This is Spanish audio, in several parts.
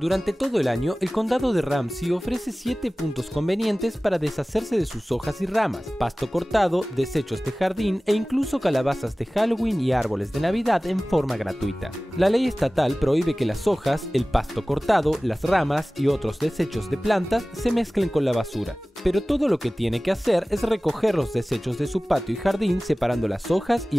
Durante todo el año, el condado de Ramsey ofrece 7 puntos convenientes para deshacerse de sus hojas y ramas, pasto cortado, desechos de jardín e incluso calabazas de Halloween y árboles de Navidad en forma gratuita. La ley estatal prohíbe que las hojas, el pasto cortado, las ramas y otros desechos de plantas se mezclen con la basura. Pero todo lo que tiene que hacer es recoger los desechos de su patio y jardín separando las hojas y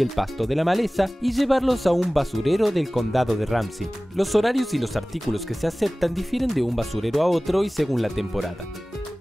el pasto de la maleza y llevarlos a un basurero del condado de Ramsey. Los horarios y los artículos que se aceptan difieren de un basurero a otro y según la temporada.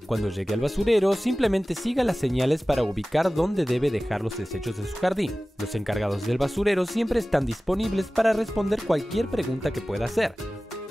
Cuando llegue al basurero, simplemente siga las señales para ubicar dónde debe dejar los desechos de su jardín. Los encargados del basurero siempre están disponibles para responder cualquier pregunta que pueda hacer.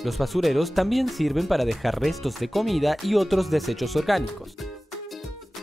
Los basureros también sirven para dejar restos de comida y otros desechos orgánicos.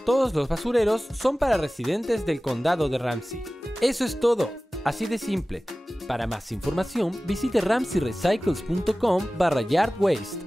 Todos los basureros son para residentes del condado de Ramsey. Eso es todo, así de simple. Para más información, visite ramseyrecycles.com barra yardwaste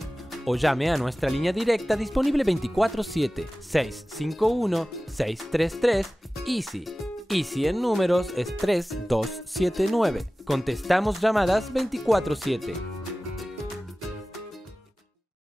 o llame a nuestra línea directa disponible 24/7 651-633 Easy. Easy en números es 3279. Contestamos llamadas 24/7.